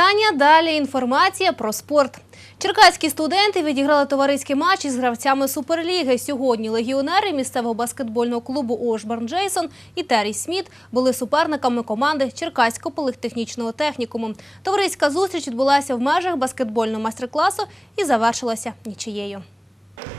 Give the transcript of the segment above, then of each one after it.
вітання. Далі інформація про спорт. Черкаські студенти відіграли товариський матч із гравцями Суперліги. Сьогодні легіонери місцевого баскетбольного клубу Ошборн Джейсон і Террі Сміт були суперниками команди Черкаського політехнічного технікуму. Товариська зустріч відбулася в межах баскетбольного майстер-класу і завершилася нічиєю.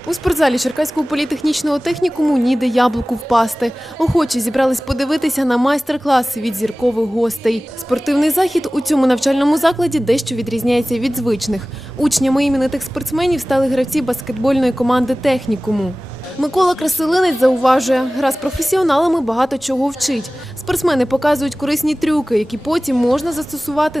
У спортзалі Черкаського політехнічного технікуму ніде яблуку впасти. Охочі зібрались подивитися на майстер-клас від зіркових гостей. Спортивний захід у цьому навчальному закладі дещо відрізняється від звичних. Учнями іменитих спортсменів стали гравці баскетбольної команди технікуму. Микола Красилинець зауважує, гра з професіоналами багато чого вчить. Спортсмени показують корисні трюки, які потім можна застосувати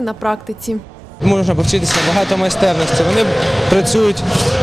на практиці. Можна повчитися багато майстерності. Вони працюють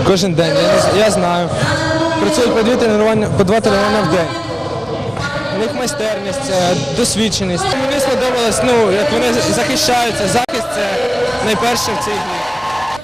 кожен день. Я, знаю. Працюють по по два тренування в день. У них майстерність, е, досвідченість. Мені сподобалось, ну, як вони захищаються. Захист це найперше в цій грі.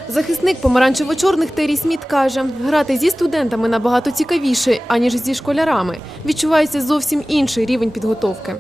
Захисник помаранчево-чорних Террі Сміт каже, грати зі студентами набагато цікавіше, аніж зі школярами. Відчувається зовсім інший рівень підготовки.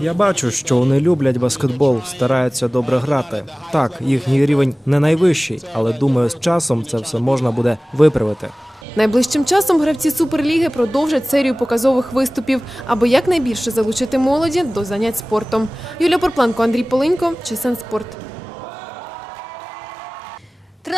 Я бачу, що вони люблять баскетбол, стараються добре грати. Так, їхній рівень не найвищий, але думаю, з часом це все можна буде виправити. Найближчим часом гравці Суперліги продовжать серію показових виступів, аби якнайбільше залучити молоді до занять спортом. Юлія Порпленко, Андрій Полинько, Чесен Спорт.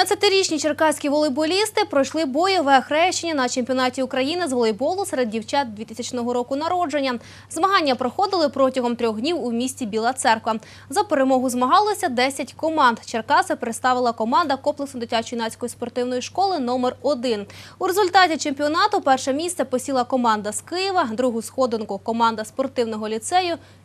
13-річні черкаські волейболісти пройшли бойове хрещення на чемпіонаті України з волейболу серед дівчат 2000 року народження. Змагання проходили протягом трьох днів у місті Біла Церква. За перемогу змагалося 10 команд. Черкаси представила команда комплексу дитячо-юнацької спортивної школи номер 1 У результаті чемпіонату перше місце посіла команда з Києва, другу сходинку команда спортивного ліцею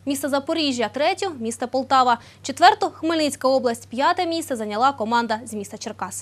міста Запоріжжя, третю міста Полтава, четверту Хмельницька область, п'яте місце зайняла команда з міста Черкас.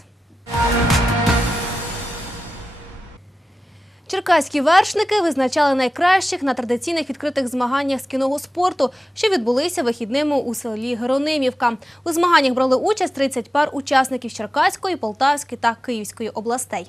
Черкаські вершники визначали найкращих на традиційних відкритих змаганнях з кіного спорту, що відбулися вихідними у селі Геронимівка. У змаганнях брали участь 30 пар учасників Черкаської, Полтавської та Київської областей.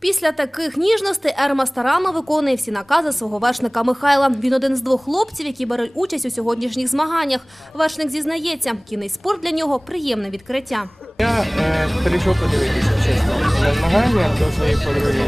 Після таких ніжностей Ерма старанно виконує всі накази свого вершника Михайла. Він один з двох хлопців, які беруть участь у сьогоднішніх змаганнях. Вершник зізнається, кінний спорт для нього приємне відкриття. Я е, прийшов подивитися чесно на змагання до своєї подруги.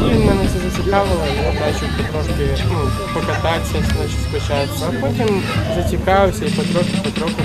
І мене це зацікавило, я бачу потрошки ну, покататися, значить, спочатку, а потім зацікавився і потроху, потроху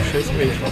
і щось вийшло.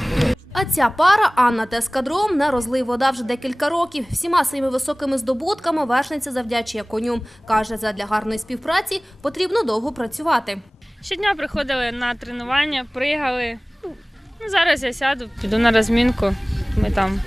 А ця пара Анна та Ескадром не розлий вода вже декілька років. Всіма своїми високими здобутками вершниця завдячує коню. Каже, задля гарної співпраці потрібно довго працювати. Щодня приходили на тренування, пригали. Ну, зараз я сяду, піду на розмінку. Ми там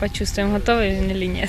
почувствуємо, готові він чи ні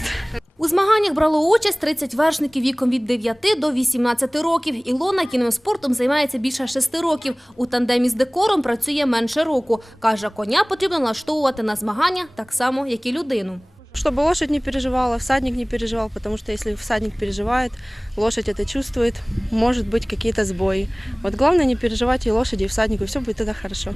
У змаганнях брало участь 30 вершників віком від 9 до 18 років. Ілона кінним спортом займається більше 6 років. У тандемі з декором працює менше року. Каже, коня потрібно налаштовувати на змагання так само, як і людину. Чтобы лошадь не переживала, всадник не переживал, потому что если всадник переживает, лошадь это чувствует, может быть какие-то сбои. Вот главное не переживать и лошади, и всаднику, и все будет тогда хорошо.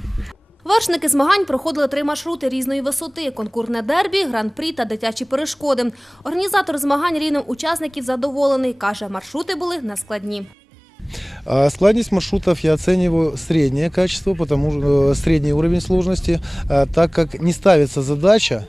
Вершники змагань проходили три маршрути різної висоти: конкурне дербі, гран-прі та дитячі перешкоди. Організатор змагань рівнем учасників задоволений. Каже, маршрути були нескладні. А Складность маршрутов я оцениваю среднее качество, потому что средний уровень сложности, так как не ставится задача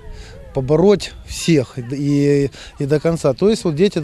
побороть всех и, и до конца. То есть вот дети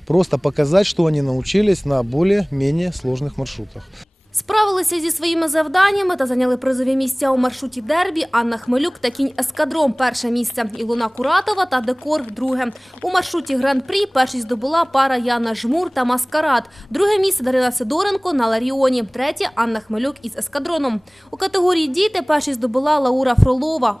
просто показать, что они научились на более-менее сложных маршрутах. Справилися зі своїми завданнями та зайняли призові місця у маршруті дербі Анна Хмелюк та кінь Ескадром – перше місце, Ілона Куратова та Декор – друге. У маршруті Гран-прі першість здобула пара Яна Жмур та Маскарад. Друге місце Дарина Сидоренко на Ларіоні, третє – Анна Хмелюк із Ескадроном. У категорії діти першість здобула Лаура Фролова.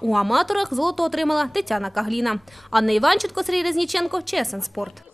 У аматорах золото отримала Тетяна Кагліна. Анна Іванченко, Сергій Резніченко, ЧСН Спорт.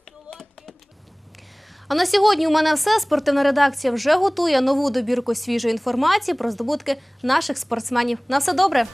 А на сьогодні у мене все. Спортивна редакція вже готує нову добірку свіжої інформації про здобутки наших спортсменів. На все добре!